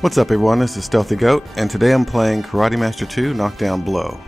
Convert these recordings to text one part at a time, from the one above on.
What's up everyone, this is Stealthy Goat, and today I'm playing Karate Master 2 Knockdown Blow.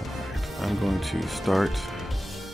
Alright, I'm going to start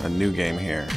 a new game here.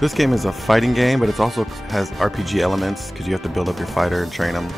This game is a fighting game, but it also has RPG elements because you have to build up your fighter and train them.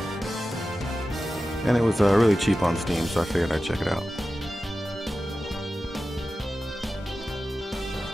And it was uh, really cheap on Steam, so I figured I'd check it out.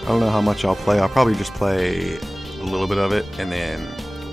I don't know how much I'll play. I'll probably just play a little bit of it and then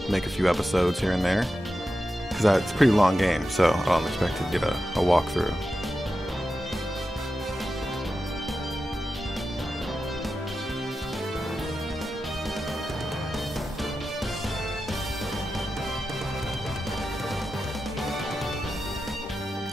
make a few episodes here and there. Because it's a pretty long game, so I don't expect to get a, a walkthrough.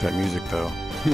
That music though.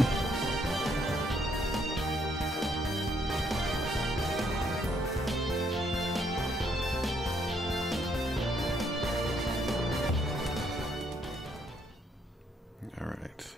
Alright.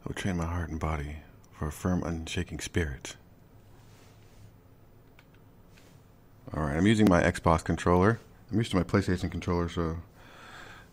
I will train my heart and body for a firm, unshaking spirit. Alright, I'm using my Xbox controller. I'm used to my PlayStation controller, so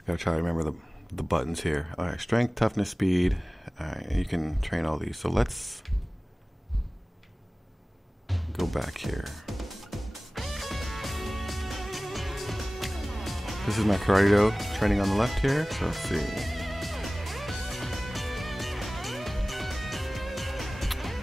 I gotta try to remember the the buttons here. All right, strength, toughness, speed. All right, you can train all these. So let's go back here. This is my karate training on the left here. So let's see.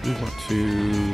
We want to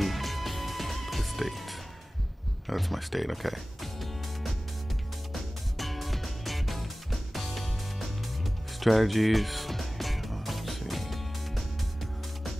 the state. That's my state. Okay. Strategies. Let's see.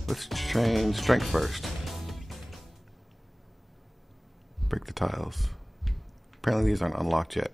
Let's train strength first. Break the tiles. Apparently these aren't unlocked yet.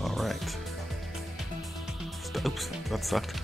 Alright. Oops, that sucked.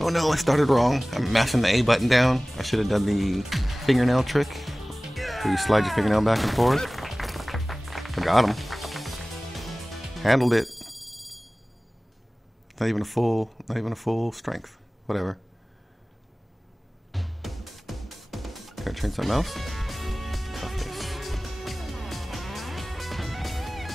Oh no, I started wrong. I'm mashing the A button down. I should have done the fingernail trick. Where you slide your fingernail back and forth. I got him. Handled it. Not even a full, not even a full strength. Whatever. Gotta train something else.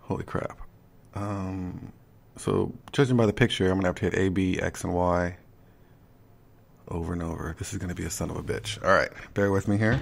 Holy crap. Um, so judging by the picture, I'm gonna have to hit A, B, X, and Y over and over. This is gonna be a son of a bitch. All right, bear with me here.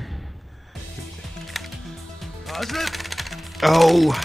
Oh.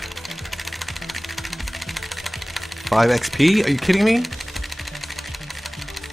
5 XP? Are you kidding me?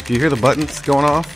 Do you hear the buttons going off?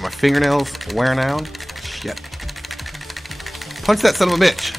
My fingernails wearing out? Shit. Punch that son of a bitch.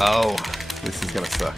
Oh, this is gonna suck.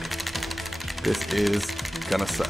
This is gonna suck.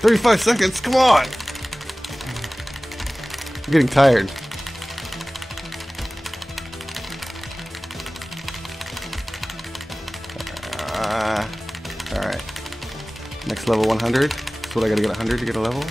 35 seconds, come on! I'm getting tired. Level 100. That's what I gotta get 100 to get a level.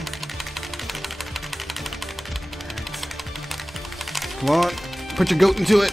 Come on. Put your goat into it.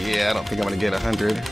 Yeah, I don't think I'm gonna get 100.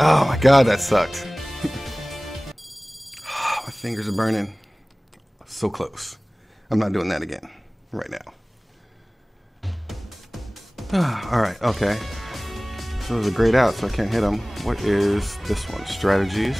Oh my god, that sucked. Oh, my fingers are burning. So close. I'm not doing that again right now. Ah, all right, okay. So there's a grayed out, so I can't hit him. What is this one? Strategies.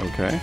Okay.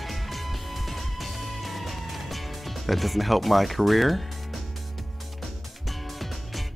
That doesn't help my career.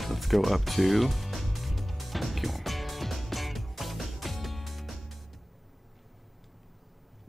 Let's go up to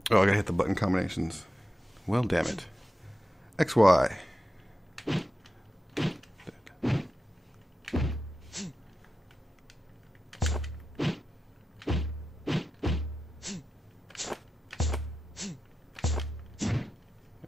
Oh, I gotta hit the button combinations. Well, damn it. XY.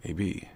AB.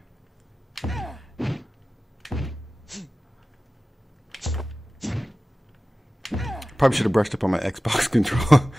Probably should have brushed up on my Xbox control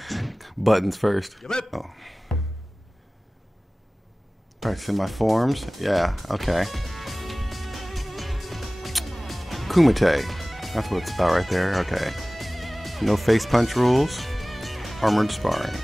buttons first. Oh. Practicing my forms. Yeah, okay. Kumite. That's what it's about right there. Okay. No face punch rules. Armored sparring.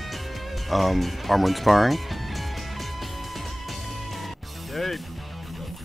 Um, armored sparring.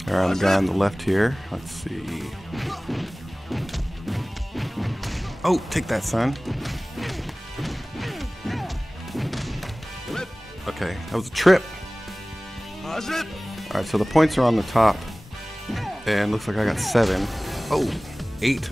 Alright, the guy on the left here. Let's see. Oh, take that, son. Okay, that was a trip. Alright, so the points are on the top. And looks like I got seven. Oh, eight.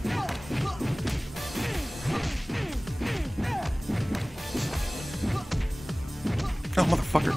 Oh, motherfucker.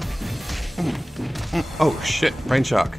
Mm, mm. Oh, shit. Rain shock.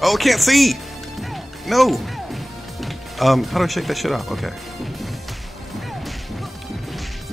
Oh, can't see! No! Um, how do I shake that shit off? Okay.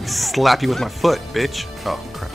Slap you with my foot, bitch. Oh, crap.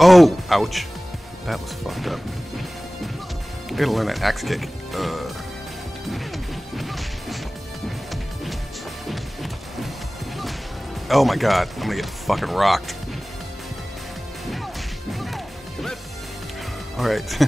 Oh, ouch. That was fucked up. I gotta learn that axe kick. Uh. Oh my god, I'm gonna get fucking rocked. Alright.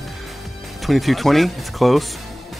2220, it's close.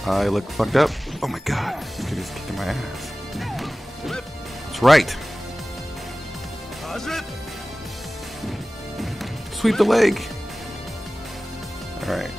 I look fucked up. Oh my god, this dude is kicking my ass. That's right. Sweep the leg. Alright.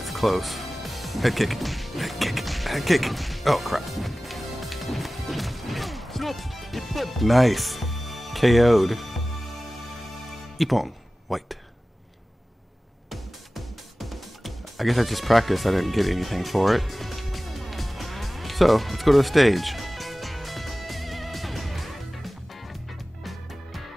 It's close. Head kick. Head kick. Head kick. Oh crap. Nice. KO'd. Ippon. White. I guess I just practiced. I didn't get anything for it. So, let's go to the stage.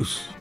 Oos.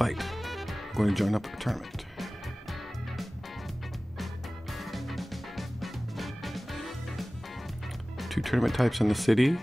Fight. I'm going to join up a tournament. Two tournament types in the city.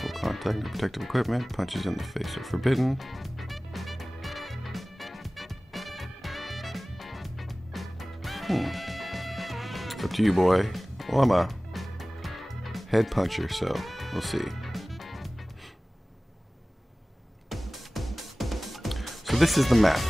Full contact and protective equipment. Punches in the face are forbidden. Hmm. Up to you, boy. Well, I'm a head puncher, so we'll see. So this is the map.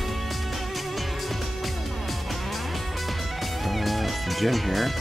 Uh, the gym here.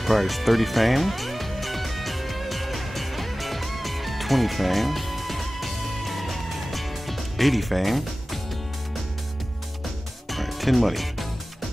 Requires 30 fame, 20 fame, 80 fame, Alright, 10 money.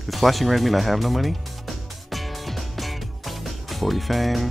Does flashing red mean I have no money? 40 fame,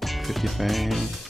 50 fame,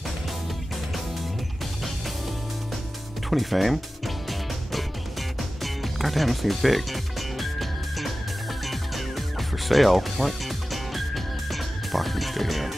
20 fame. Oh. God damn, this thing's big. For sale? What? Boxing stadium.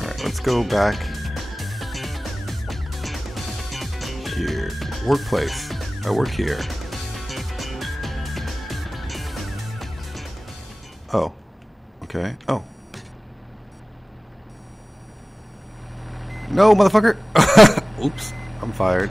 Alright, let's go back here. Workplace. I work here. Oh. Okay. Oh. No, motherfucker! Oops. I'm fired.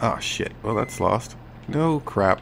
Oh, shit. Well, that's lost. No crap.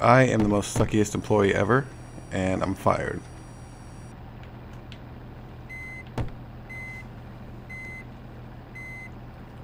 I am the most suckiest employee ever, and I'm fired.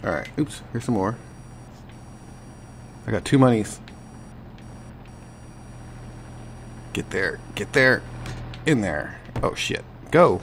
Alright, oops, here's some more. I got two monies. Get there, get there, in there. Oh shit, go!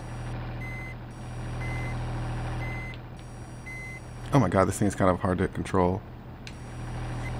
Oh my god, this thing is kind of hard to control.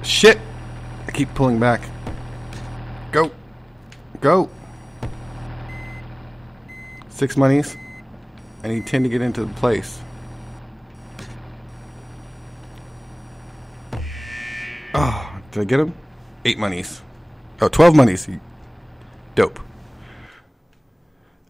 Shit! I keep pulling back. Go! Go! Six monies. I need ten to get into the place. Oh, did I get him? Eight monies. Oh, 12 monies. Dope.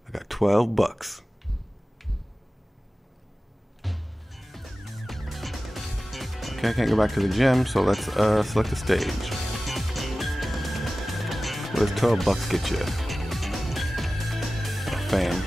I got 12 bucks. Okay, I can't go back to the gym, so let's uh, select a stage. What does 12 bucks get you? Fame.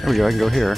There we go, I can go here.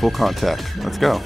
full contact. Let's go.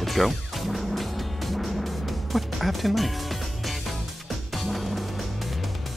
Let's go. What? I have 10 monies.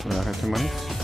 Do I have 10 monies?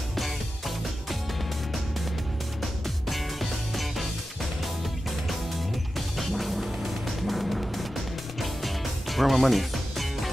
Where are my monies?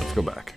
Let's go back.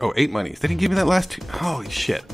Oh, eight monies. They didn't give me that last two. Holy shit.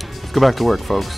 Let's go back to work, folks.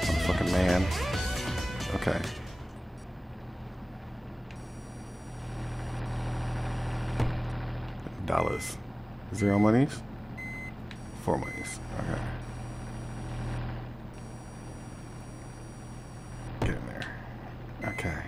Oh, fucking man. Okay. Dollars. Zero monies? Four monies. Okay. Get in there. Okay.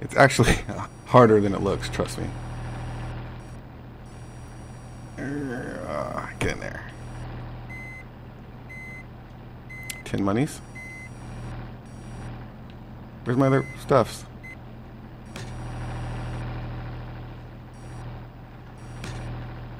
It's actually harder than it looks, trust me. Uh, get in there. Ten monies. Where's my other stuffs?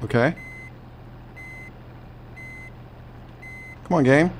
Okay. Come on, game.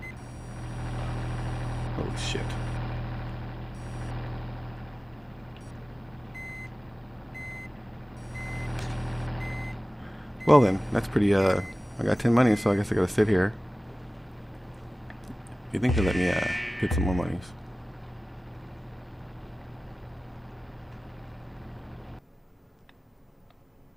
Holy shit. Well then, that's pretty, uh, I got 10 money, so I guess I gotta sit here. You think they let me, uh, get some more monies?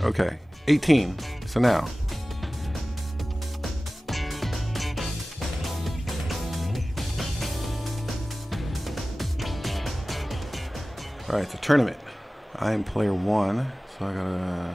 Okay, 18. So now. Alright, it's a tournament. I am player one, so I gotta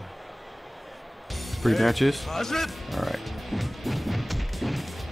Three matches? Alright.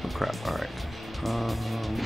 Oh crap, alright. Um,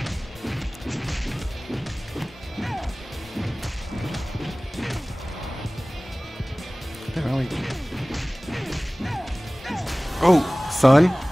Oh, son.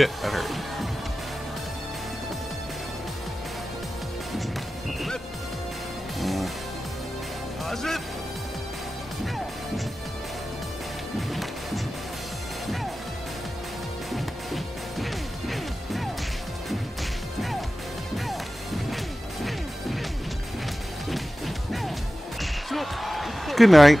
Good night.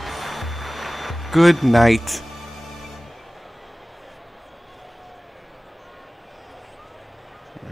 Good night.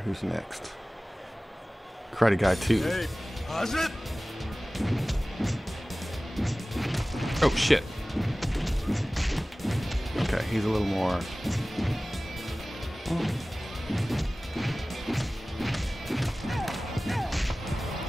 Who's next? Karate Guy 2. Hey, pause it! Oh, shit. Okay, he's a little more...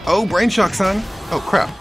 Oh, brain shock, son! Oh, crap.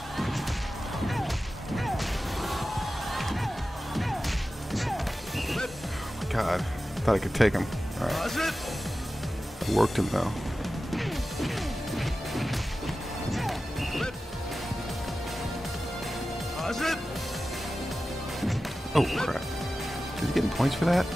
Thought I could take him. Alright. Worked him though. Oh crap. Is he getting points for that?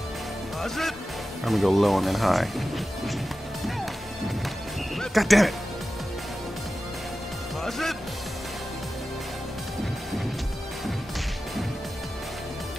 I'm gonna go low and then high. God damn it!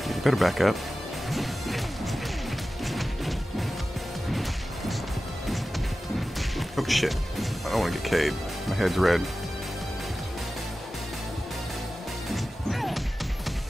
You better back up. I want to get K'd. My head's red.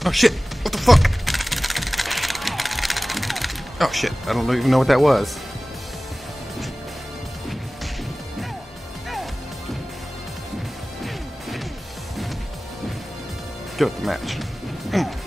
Oh shit! What the fuck? Oh shit, I don't even know what that was. Go with the match. Mm.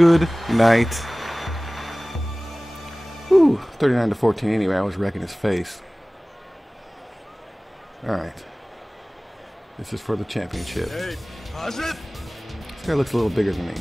Good night. Whew. Whew, 39 to 14 anyway. I was wrecking his face. Alright. This is for the championship. Hey, positive? This guy looks a little bigger than me.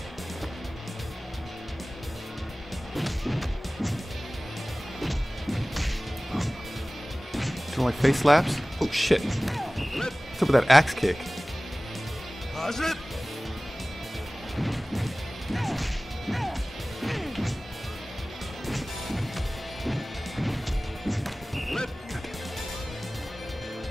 Do you like face slaps? Oh shit. What's up with that axe kick?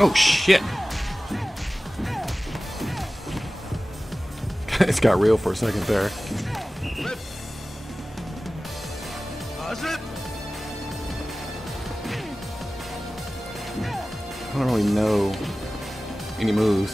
Oh shit! it's got real for a second there.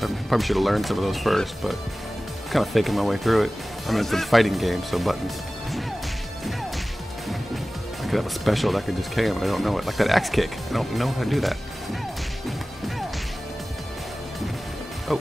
I probably should have learned some of those first, but I'm kind of faking my way through it. I mean, it's a fighting game, so buttons. I could have a special that could just KO, I don't know it. Like that axe kick. I don't know how to do that. Oh.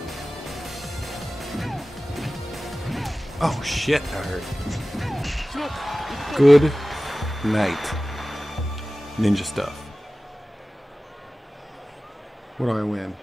Oh shit, that hurt. Good night. Ninja stuff. What do I win?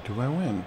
What do I win?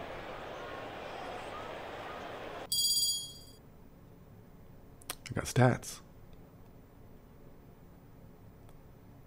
I got stats.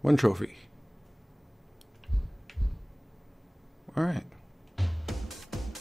One trophy. Alright.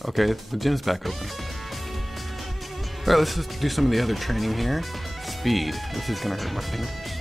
Okay, the gym's back open. Alright, let's just do some of the other training here. Speed. This is gonna hurt my fingers.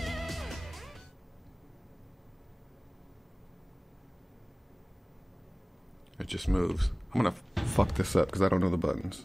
It just moves. I'm gonna fuck this up because I don't know the buttons.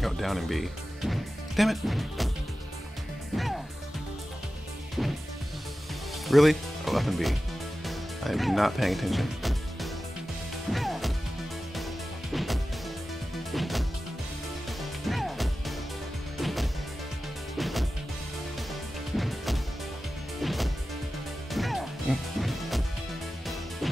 Go down and B. Damn it. Really? Oh, up and B. I am not paying attention.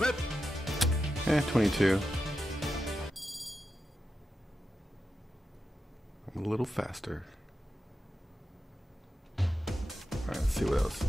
Lip. Eh, 22. I'm a little faster. Alright, let's see what else.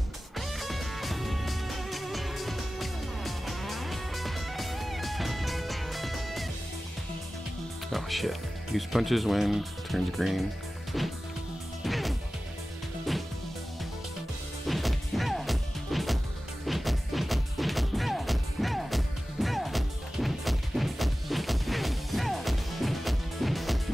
Oh shit. Use punches when turns green.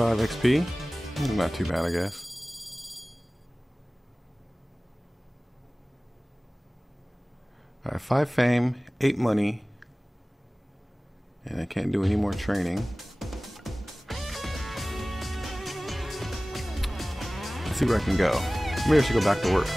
65 XP. Not too bad, I guess. I have 5 fame, 8 money, and I can't do any more training. Let's see where I can go. Maybe I should go back to work.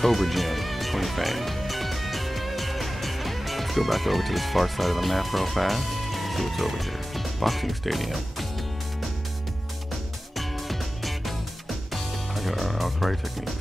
Cobra Gym, 20 fame. Let's go back over to this far side of the map real fast. See what's over here. Boxing stadium. All karate techniques.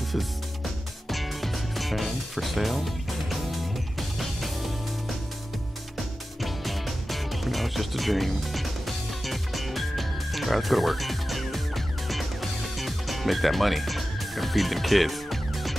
This is for sale. No, it's just a dream. Alright, let's go to work. Make that money. Gotta feed them kids.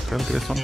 Can I look at this one?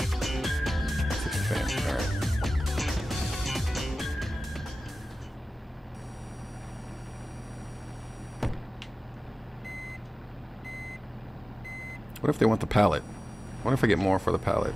Six fame. Alright. What if they want the pallet? What if I get more for the pallet?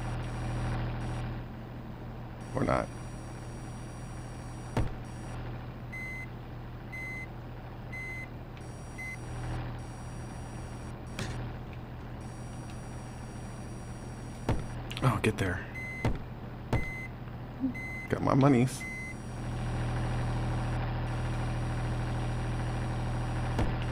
Or not? Oh, get there. Got my monies.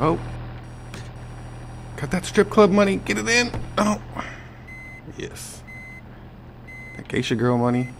Oh. Got that strip club money. Get it in. Oh. Yes. That geisha girl money.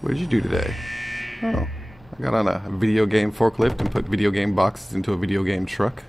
What did you do today? Oh. I got on a video game forklift and put video game boxes into a video game truck.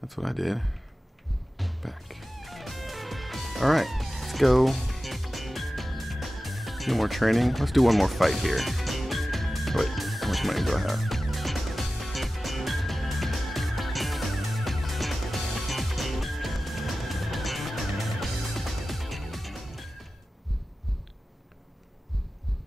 That's what I did. Go. No more training. Let's do one more fight here. Oh, wait, how much money do I have?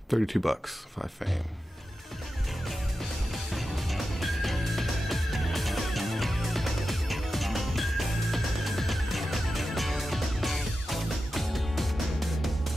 Thirty-two bucks, five fame.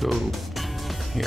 Go here.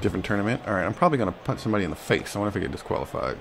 Different tournament. All right, I'm probably gonna punch somebody in the face. I wonder if I get disqualified.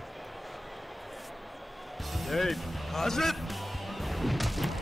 Hey, how's it?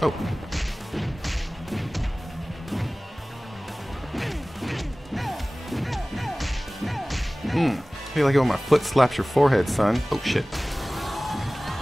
Oh. Hmm. Hey, like it when my foot slaps your forehead, son. Oh shit.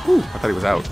Ooh, I thought he was out.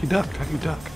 He ducked. How do you duck?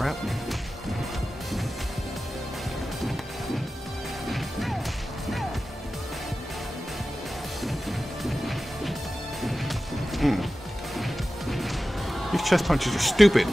Crap. Hmm. These chest punches are stupid.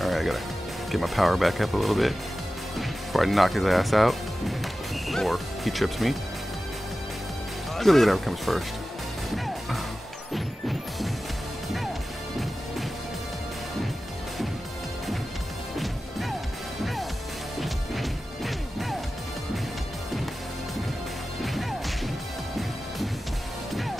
Alright, I gotta get my power back up a little bit before I knock his ass out. Or he trips me. Really, whatever comes first.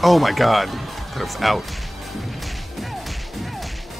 Oh my god. That was out.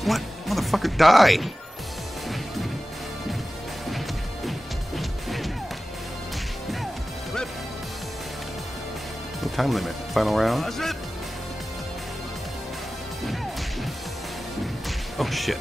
What? Motherfucker, die! No time limit. Final round. Oh shit.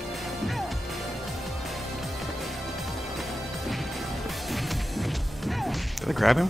Did I grab him?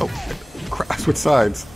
Oh, crap. I switched sides.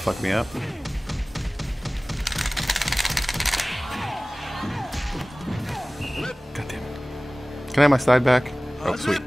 Fuck me up. God damn it. Can I have my side back? Oh, sweet.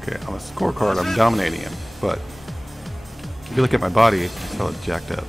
Okay, on the scorecard, I'm dominating him, but if you look at my body, it's all jacked up.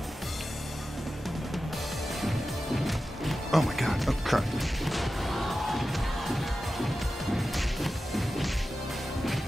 Oh my god, oh crap.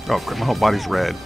Oh crap, my whole body's red.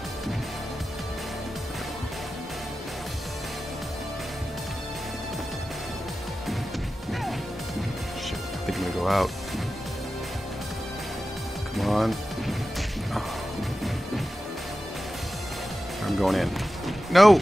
Shit, I think I'm gonna go out. Come on. Oh. I'm going in. No!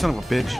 Son of a bitch.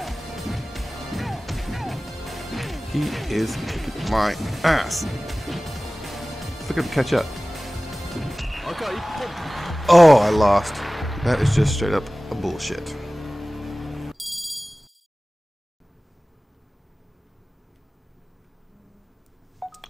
He is kicking my ass. Look at him catch up. Oh, I lost. That is just straight up a bullshit.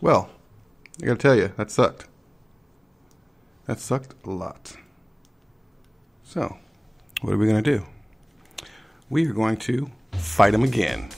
Well, I gotta tell you, that sucked. That sucked a lot. So, what are we gonna do? We are going to fight him again.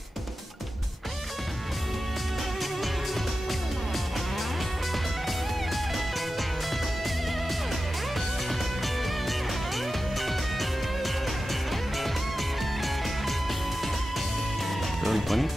Really funny?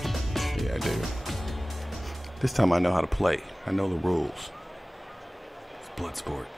Yeah, I do. This time I know how to play. I know the rules. It's blood sport.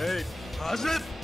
え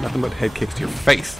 Nothing but head kicks to your face.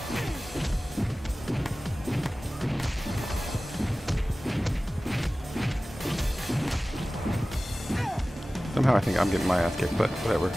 Somehow I think I'm getting my ass kicked, but whatever.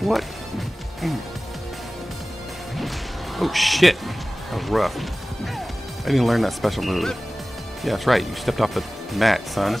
What? Mm. Oh shit! Rough. I didn't learn that special move. Yeah, that's right. You stepped off the mat, son.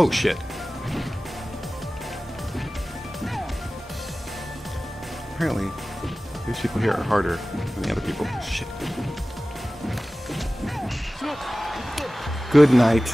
Oh shit. Apparently, these people here are harder than the other people. Shit. Good night.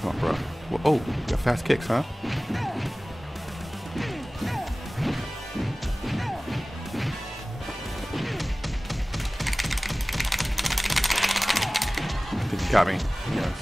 Come on, bro. Oh, you got fast kicks, huh? Got me. You know,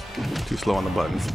too slow on the buttons.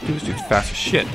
Dude, this dude's fast as shit.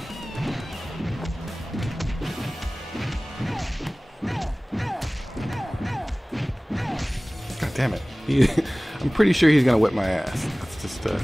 God damn it. He, I'm pretty sure he's gonna whip my ass. That's just, uh.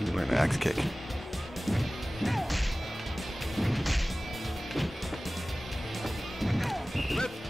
Let me learn an axe kick.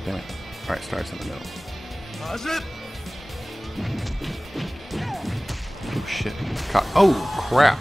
Damn it. Alright, starts in the middle. 外れ Oh crap.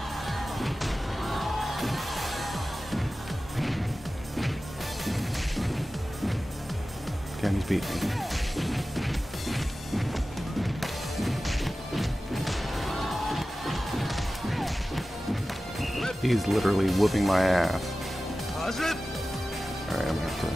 Damn, he's beating me. He's literally whooping my ass. Alright, I'm gonna have to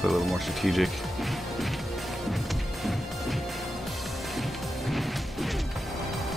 play a little more strategic.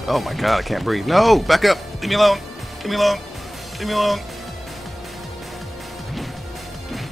Oh my god, I can't breathe. No! Back up! Leave me alone! Leave me alone! Leave me alone!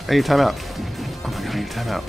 I need timeout. Oh my god, I need timeout.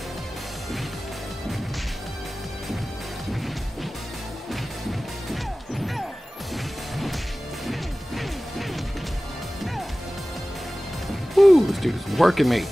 Woo! This dude is working me.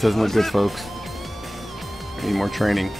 This doesn't look good, folks. I need more training.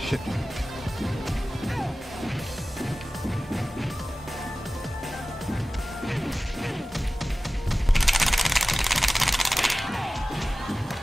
Shit.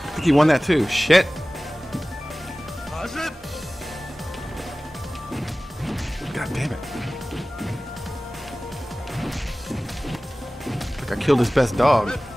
I think he won that too. Shit. Killed his best dog.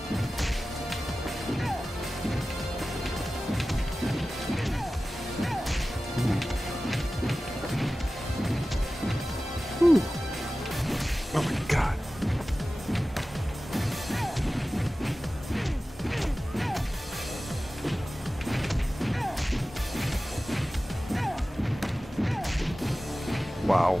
Wow.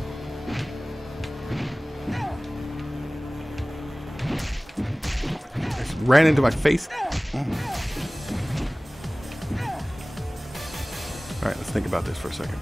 Just ran into my face. Alright, let's think about this for a second.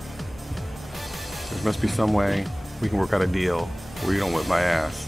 There must be some way we can work out a deal where you don't whip my ass.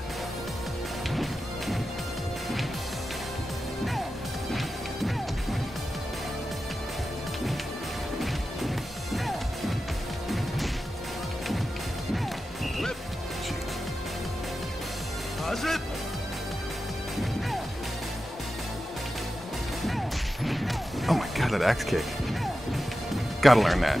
Gotta learn that.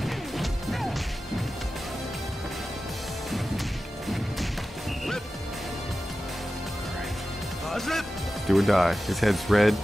Do or die. His head's red.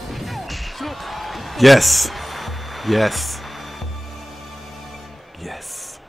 Yes. Yes. Yes.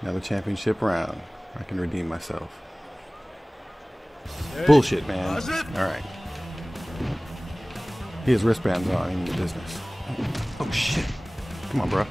Another championship round. I can redeem myself. Bullshit, man. Alright. He has wristbands on. He means business. Oh, shit. Come on, bro.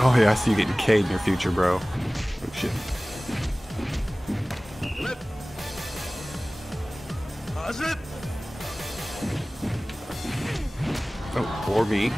Oh, yeah, I see you getting K'd in your future, bro. Oh, shit. Oh, poor me.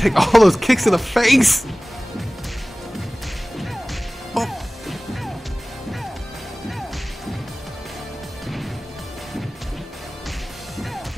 Take all those kicks in the face! Oh.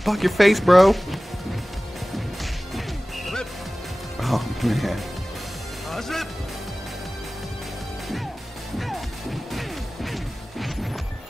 Fuck your face, bro. Oh, man.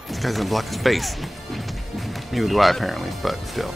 This guy doesn't block his face. Neither do I, apparently, but still.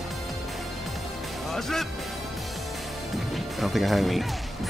I don't think I have any.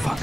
Fuck.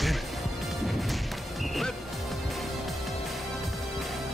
Damn it. Flip.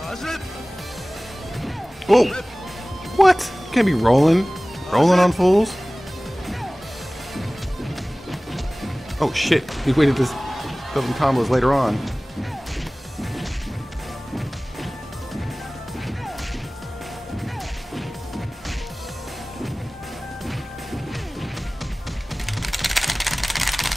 Positive. Whoa! What? You can't be rolling. Rolling on fools? Oh shit. He waited this building combos later on.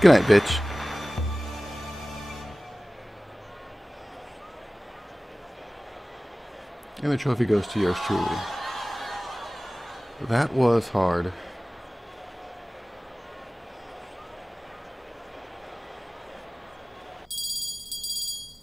Good night, bitch. And the trophy goes to yours truly. That was hard.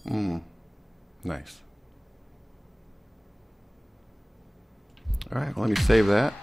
Hmm. Nice. All right, let me save that.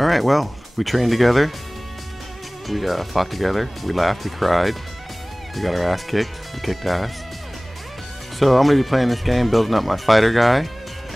All right, well, we trained together. We uh, fought together. We laughed. We cried. We got our ass kicked. We kicked ass. So I'm going to be playing this game, building up my fighter guy.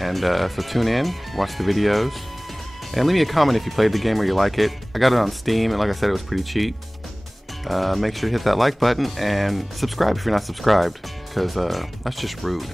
And uh, so tune in, watch the videos, and leave me a comment if you played the game or you like it. I got it on Steam, and like I said, it was pretty cheap. Uh, make sure to hit that like button and subscribe if you're not subscribed, because uh, that's just rude.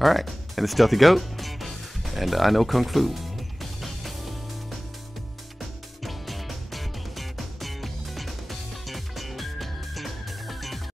All right, and the Stealthy Goat, and I know Kung Fu.